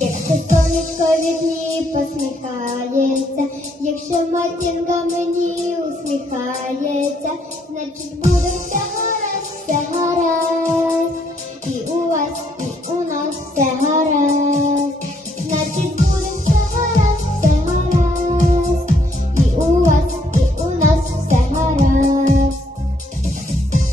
Якщо сонечко від посміхається, якщо матінка мені усміхається, значить буду вся.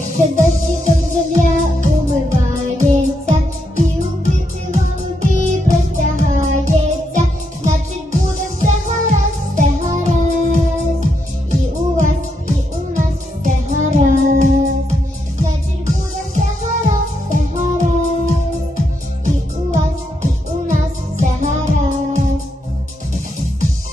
简单的西。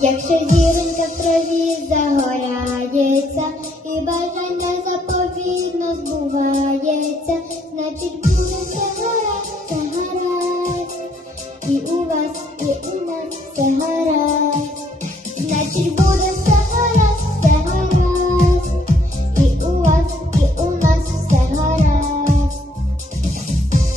Якщо зіронька в траві загорається, і бажання заповідно збувається, значить буде все гаразд, все гаразд. І у вас, і у нас все гаразд. Значить